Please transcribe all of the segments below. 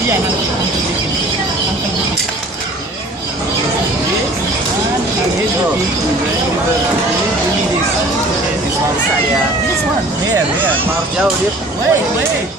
Iya, nanti uncle bikin. Uncle bikin. And again, Oh. Only this. This one saya. This one. Where? Where? Maaf jauh dia. Wait, wait.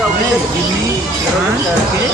Ya, Wait, kita give me one. Okay.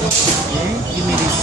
Okay, give me this.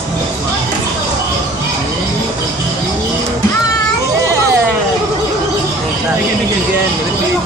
Nah, Again, again. again, repeat.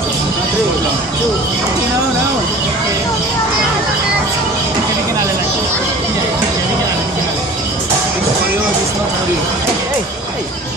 Three, two. Okay, no, no. Okay. Okay,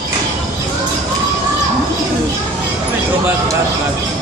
vâng vâng vâng vâng vâng back, back,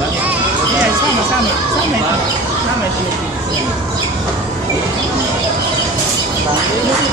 back. Ya, sama, sama, sama itu. Sama itu.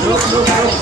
Look, look, look.